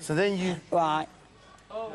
So then you. Right. Oh.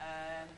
Um,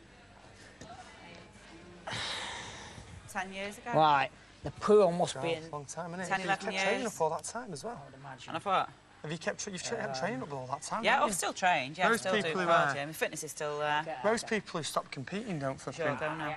ten years ago. Right. The pool must be Oh, in. long time, innit? 10, You've 11 kept training years. up all that time as well. I would imagine. And I thought, Have you kept tra- you've tra- kept training up all that time? yeah, I've still trained. Yeah, I Most still do people who cardio. are- My fitness is still there. Most people who stop competing don't for Sure, fucking. don't know.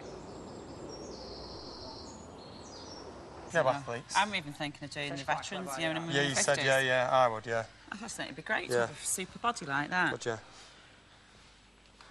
Yeah, athletes. I'm even thinking of doing the veterans, you know, in a Yeah, you said yeah, yeah. I would, yeah. I just think it'd be great Yeah. to have a super body like that. Would you?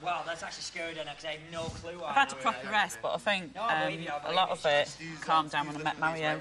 Wow, that's actually scary, then, because I have no clue. I've had to proper rest, but I think No, I um, you, I a lot of it calmed down when I met Mario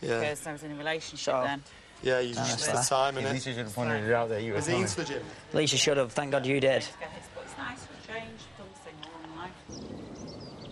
Yeah. because I was in a relationship So- then. Yeah, you just used the time, At least you should have pointed it out there. You were Was into the gym? At least you should have. Thank God you did. But it's nice for a change. Done this thing all my life.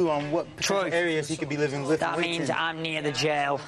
On what True. areas he could be living with That means I'm near the jail.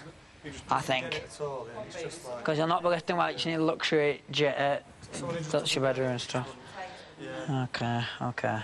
I think. It's all, yeah. It's just like. Because you'll not be lifting weights in your luxury jet. Uh, that's your bedroom and stuff. Okay, okay.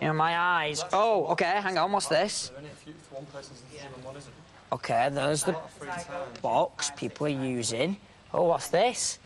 You know, my eyes. Oh, okay, hang on, what's this? One person's in the gym and one isn't. Okay, there's the box people are using. Oh, what's this?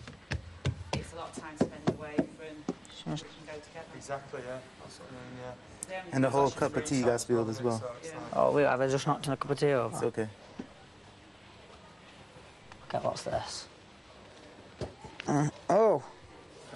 It's a lot of time spent away from Just- go together. Exactly, yeah. That's what I mean, yeah. And the whole cup of tea got spilled as well. So it's like- Oh, wait, have I just knocked in a cup of tea over? It's okay. Okay, what's this? Uh, oh,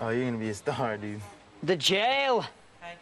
Oh, you're gonna be a star, dude. the jail. Okay.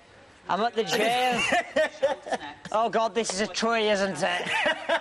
I'm at the jail. Oh God, this is a tree, isn't it?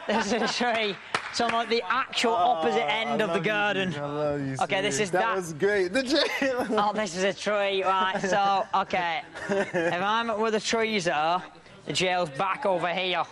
this is a tree. So I'm at the actual oh, opposite end of the garden. I love you. Okay, this is that. that- was great. The jail. Oh, this is a tree, right? So, okay. If I'm at where the trees are, the jail's back over here.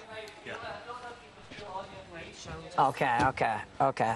Okay, okay, okay. Okay.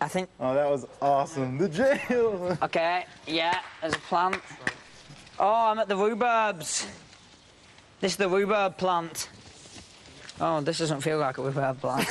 I think, Oh, that was awesome. The jail. okay, yeah, there's a plant. Oh, I'm at the rhubarbs. This is the rhubarb plant. Oh, this doesn't feel like a rhubarb plant.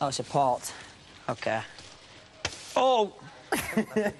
oh, it's a pot. Okay. Oh,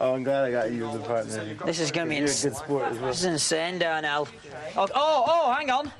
Oh, I'm glad I got you as a partner. this is gonna be You're a good sport as well. This is insane, Darnell. Oh, oh, oh, hang on.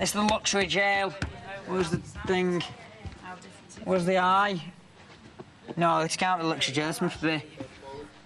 It's the luxury jail. Where's the thing? Where's the eye? No, this can't be the luxury jail. This must be.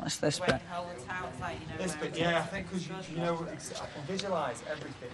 What's this bit? The whole town's like, you know, This bit, yeah, I think because you, you know, I can visualise everything.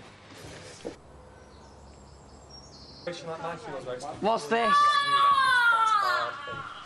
Situation like my feels where it's What's this?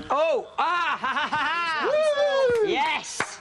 Oh! Ah! Ha, ha, ha, ha. Yes!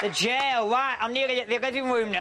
The jail, right. I'm nearly at the living room now.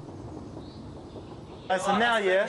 Right, so now, yeah.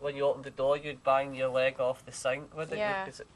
When you open the door, you'd bang your leg off the sink with it. Yeah. Is it-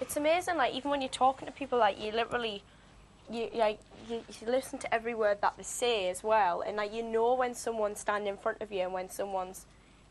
It's amazing. Like even when you're talking to people, like you literally, you like you, you listen to every word that they say as well, and like you know when someone's standing in front of you and when someone's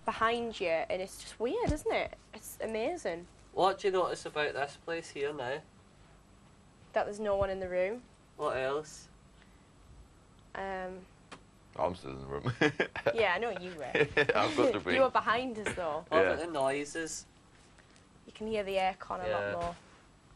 behind you, and it's just weird, isn't it? It's amazing What do you notice about this place here now? that there's no one in the room. What else? Um, I'm still in the room. yeah, I know you were. I've got to be. you were behind us though. What Yeah. about the noises? You can hear the aircon a Yeah. lot more.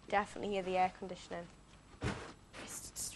Definitely hear the air conditioning.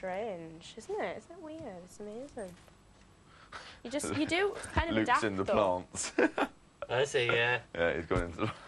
It's strange, isn't it? Isn't it weird? It's amazing. You just you do kind of Luke's adapt in the though. plants. I see, yeah. yeah, he's going into the.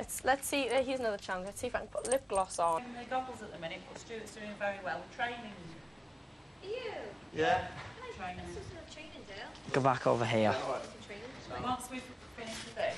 It's, let's see. Uh, here's another challenge. Let's see if I can put lip gloss on. in the goggles at the minute, but Stuart's doing very well. Training. You. Yeah. Training. Go back over here. Once we've finished with this,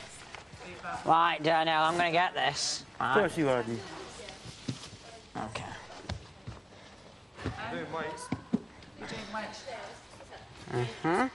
we've got Right, Darnell, I'm gonna get this. Of course you are, dude. Okay. Doing weights. you're doing weights. Hmm?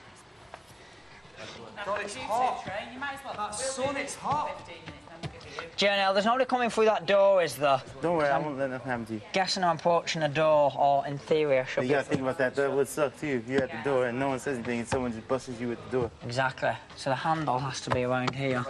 God, it's hot. Train. You might as well. That sun, it's hot. for 15 minutes, then we'll give it you. Darnell, there's nobody coming through that door, is there? Don't worry, I won't let nothing happen to you. Guessing I'm approaching a door, or in theory, I should you be. gotta think about that. That would suck too if you're at the door and no one says anything and someone just busts you at the door. Exactly. So the handle has to be around here.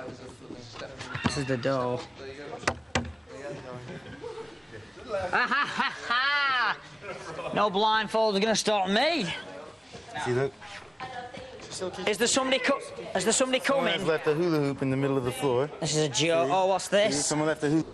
This is the door. Ah, ha, ha, ha. No blindfolds are going to stop me. See, look. Is there somebody co Is there somebody coming? Someone left a hula hoop in the middle of the floor. This is a joke. Oh, what's this? See, someone left a hula.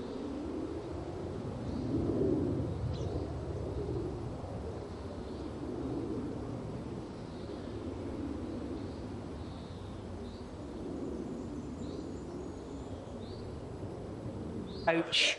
Ouch.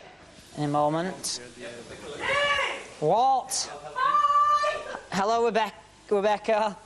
In a moment. What? Hello, Rebecca. Rebecca.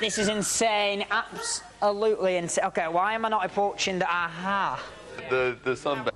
This is insane. Absolutely insane. Okay, why am I not approaching the aha? The the sunbed.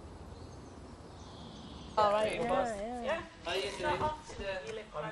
All right. Yeah, yeah.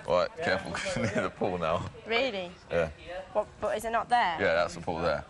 Right, careful, 'cause you're near the pool now. Really? Yeah, What? But is it not there? yeah, that's the pool there.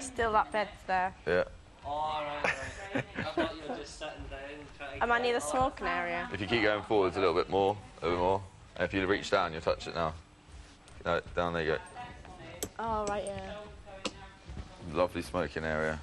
Still that bed's there. Yeah. Right. I thought you were just sitting down trying to Am I near the smoking area? If you keep going forwards a little bit more, a bit more, and if you reach down, you'll touch it now. No, down there you go. Oh right, yeah. Lovely smoking area.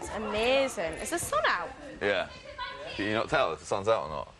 It's amazing. Is the sun out? Yeah. Can you not tell if the sun's out or not?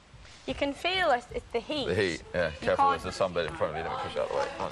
You can feel it, it's the heat. The heat, yeah. Careful, can't- there's a sunbed in front of you. Let me push it out of the way.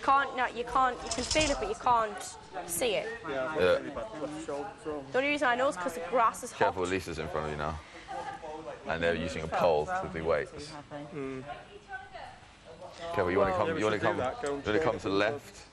Come on. You can't. No, you can't. You can feel it, but you can't see it. Yeah. The only reason I know is because the grass is hot. Careful, Lisa's in front of you now. And they're using a pole to do weights. Careful, you want to come, you want to come, you want to come to the left.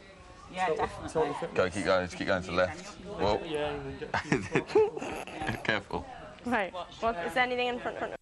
Yeah, definitely. Go, keep going, just keep going to the left. Whoa. Careful. Right. What, is there anything in front? front